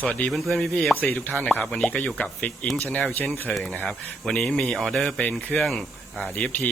สวัสดีเพื่อนๆพี่ๆ FC ทุกท่านนะครับ วันนี้ก็อยู่กับ Fix Ink Channel เช่นเคยนะครับ วันนี้มีออเดอร์เป็นเครื่องอ DFT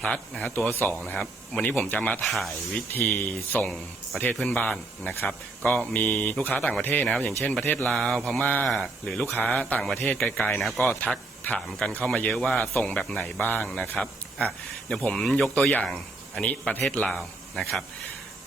Plus นะครับตัว 2 นะครับ วันนี้ผมจะมาถ่ายวิธีส่งประเทศเพื่อนบ้านนะครับ ก็มีลูกค้าต่างประเทศนะครับ อย่างเช่นประเทศลาวพม่า หรือลูกค้าต่างประเทศไกลๆนะครับ ก็ทักถามกันเข้ามาเยอะว่าส่งแบบไหนบ้างนะครับอะเดี๋ยวผมยกตัวอย่างอันนี้ประเทศลาวนะครับ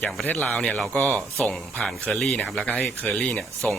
อย่างประเทศลาวเนี่ยเราก็ส่งผ่านเคอรี่นะครับ แล้วก็ให้เคอรี่เนี่ยส่ง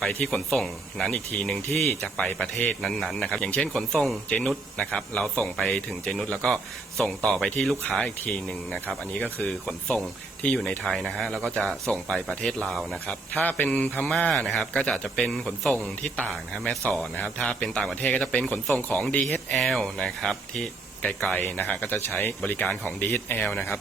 ไปที่ขนส่งนั้นอีกทีหนึ่งที่จะไปประเทศนั้นๆนะครับ อย่างเช่นขนส่งเจนุสนะครับ เราส่งไปถึงเจนุสแล้วก็ส่งต่อไปที่ลูกค้าอีกทีหนึ่งนะครับ อันนี้ก็คือขนส่งที่อยู่ในไทยนะฮะแล้วก็จะส่งไปประเทศลาวนะครับ ถ้าเป็นพม่านะครับก็จะอาจจะเป็นขนส่งที่ต่างนะครับแม่สอดนะครับ ถ้าเป็นต่างประเทศก็จะเป็นขนส่งของ DHL นะครับที่ไกลๆนะฮะก็จะใช้บริการของ DHL นะครับ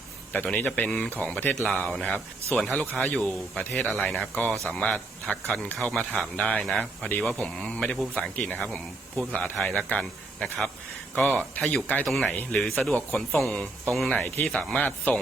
แต่ตัวนี้จะเป็นของประเทศลาวนะครับ ส่วนถ้าลูกค้าอยู่ประเทศอะไรนะครับ ก็สามารถทักคันเข้ามาถามได้นะ พอดีว่าผมไม่ได้พูดภาษาอังกฤษนะครับ ผมพูดภาษาไทยแล้วกันนะครับ ก็ถ้าอยู่ใกล้ตรงไหน หรือสะดวกขนส่งตรงไหนที่สามารถส่ง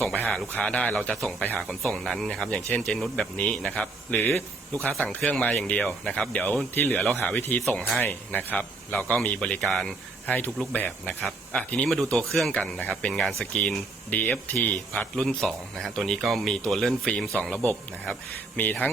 ส่งไปหาลูกค้าได้ เราจะส่งไปหาขนส่งนั้นนะครับ อย่างเช่นเจนุสแบบนี้นะครับ หรือลูกค้าสั่งเครื่องมาอย่างเดียวนะครับ เดี๋ยวที่เหลือเราหาวิธีส่งให้นะครับ เราก็มีบริการให้ทุกรูปแบบนะครับอะทีนี้มาดูตัวเครื่องกันนะครับ เป็นงานสกรีน DFT พัดรุ่น2นะฮะตัวนี้ก็มีตัวเลื่อนฟิล์ม 2 ระบบนะครับ มีทั้ง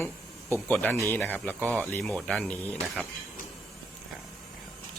ปุ่มกดด้านนี้นะครับ แล้วก็รีโมทด้านนี้นะครับ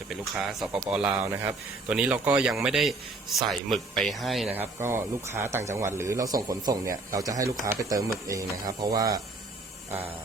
จะเป็นลูกค้าสปปลาวนะครับ ตัวนี้เราก็ยังไม่ได้ใส่หมึกไปให้นะครับ ก็ลูกค้าต่างจังหวัดหรือเราส่งขนส่งเนี่ยเราจะให้ลูกค้าไปเติมหมึกเองนะครับ เพราะว่า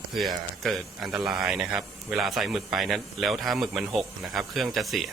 เผื่อเกิดอันตรายนะครับ เวลาใส่หมึกไปนะแล้วถ้าหมึกมันหกนะครับ เครื่องจะเสีย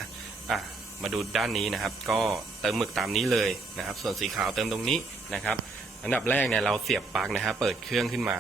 อะมาดูด้านนี้นะครับ ก็เติมหมึกตามนี้เลยนะครับ ส่วนสีขาวเติมตรงนี้นะครับ อันดับแรกเนี่ยเราเสียบปลั๊กนะครับ เปิดเครื่องขึ้นมา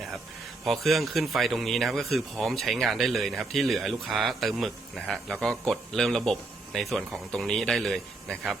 นะครับ พอเครื่องขึ้นไฟตรงนี้นะครับก็คือพร้อมใช้งานได้เลยนะครับ ที่เหลือลูกค้าเติมหมึกนะฮะแล้วก็กดเริ่มระบบในส่วนของตรงนี้ได้เลยนะครับ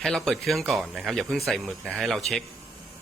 ให้เราเปิดเครื่องก่อนนะครับ อย่าเพิ่งใส่หมึกนะให้เราเช็ค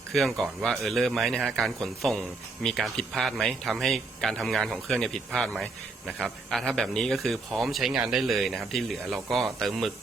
เครื่องก่อนว่าเออเริ่มไหมนะฮะการขนส่งมีการผิดพลาดไหมทำให้การทำงานของเครื่องเนี่ยผิดพลาดไหมนะครับอะถ้าแบบนี้ก็คือพร้อมใช้งานได้เลยนะครับ ที่เหลือเราก็เติมหมึก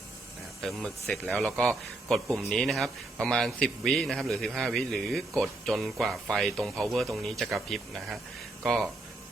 เติมหมึกเสร็จแล้วเราก็กดปุ่มนี้นะครับ ประมาณ 10 วินะครับ หรือ 15 วิหรือกดจนกว่าไฟตรง power ตรงนี้จะกระพริบนะฮะก็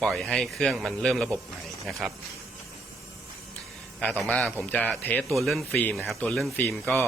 ปล่อยให้เครื่องมันเริ่มระบบใหม่นะครับต่อมาผมจะเทสตัวเลื่อนฟิล์มนะครับ ตัวเลื่อนฟิล์มก็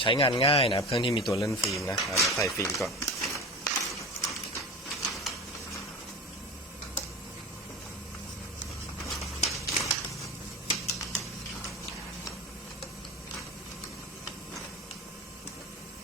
ใช้งานง่ายนะครับ เครื่องที่มีตัวเลื่อนฟิล์มนะอะใส่ฟิล์มก่อน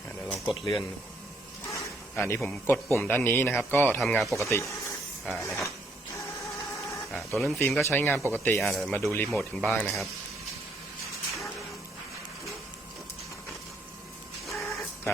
อะเดี๋ยวลอง กดเลื่อน อันนี้ผมกดปุ่มด้านนี้นะครับ ก็ทำงานปกติอ่านะครับอ่าตัวเลื่อนฟิล์มก็ใช้งานปกติอ่าเดี๋ยวมาดูรีโมทกันบ้างนะครับ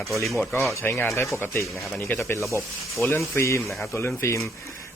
ตัวรีโมทก็ใช้งานได้ปกตินะครับ อันนี้ก็จะเป็นระบบตัวเลื่อนฟิล์มนะครับ ตัวเลื่อนฟิล์ม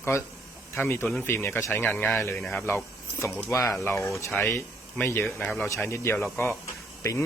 ก็ถ้ามีตัวเลื่อนฟิล์มเนี่ยก็ใช้งานง่ายเลยนะครับ เราสมมุติว่าเราใช้ไม่เยอะนะครับ เราใช้นิดเดียวเราก็ปริ้น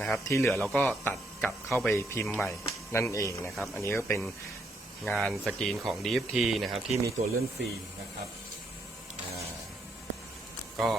นะครับ ที่เหลือเราก็ตัดกลับเข้าไปพิมพ์ใหม่นั่นเองนะครับ อันนี้ก็เป็นงานสกรีนของ DFT นะครับ ที่มีตัวเลื่อนฟิล์มนะครับก็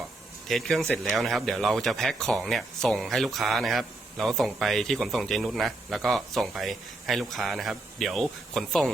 เทสเครื่องเสร็จแล้วนะครับ เดี๋ยวเราจะแพ็คของเนี่ยส่งให้ลูกค้านะครับเราส่งไปที่ขนส่งเจนุสนะ แล้วก็ส่งไปให้ลูกค้านะครับ เดี๋ยวขนส่ง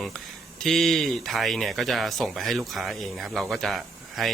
ที่ไทยเนี่ยก็จะส่งไปให้ลูกค้าเองนะครับ เราก็จะให้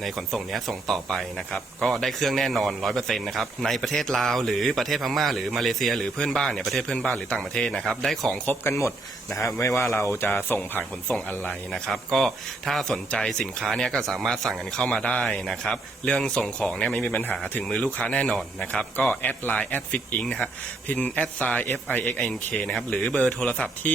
ในขนส่งนี้ส่งต่อไปนะครับ ก็ได้เครื่องแน่นอน 100%นะครับ ในประเทศลาวหรือประเทศพม่าหรือมาเลเซีย หรือเพื่อนบ้านเนี่ยประเทศเพื่อนบ้านหรือต่างประเทศนะครับ ได้ของครบกันหมดนะฮะไม่ว่าเราจะส่งผ่านขนส่งอะไรนะครับ ก็ถ้าสนใจสินค้าเนี่ยก็สามารถสั่งกันเข้ามาได้นะครับ เรื่องส่งของเนี่ยไม่มีปัญหาถึงมือลูกค้าแน่นอนนะครับก็แอดไลน์แอดฟิกอิงนะฮะพินแอดไซ f i x i n k นะครับหรือเบอร์โทรศัพท์ที่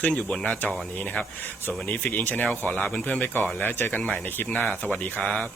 ขึ้นอยู่บนหน้าจอนี้นะครับส่วนวันนี้ฟิกอิงชาแนลขอลาเพื่อนๆไปก่อน แล้วเจอกันใหม่ในคลิปหน้า สวัสดีครับ